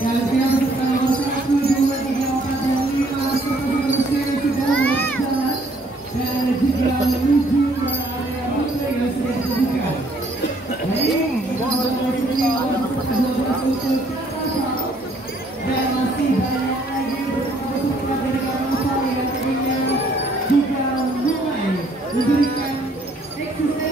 Gracias.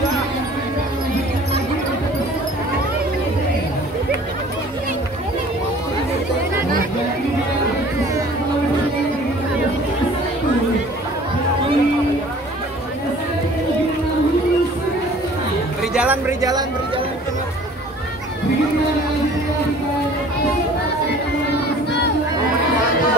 Beri jalan, beri jalan, beri jalan.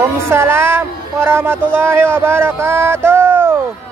Waalaikumsalam warahmatullahi wabarakatuh.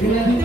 Gracias.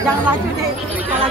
Jangan laju deh. Kalau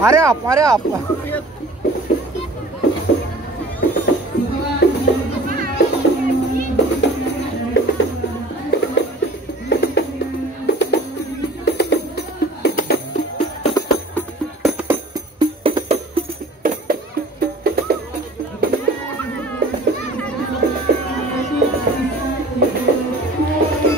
Hurry up, hurry up.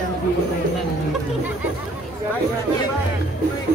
Kain na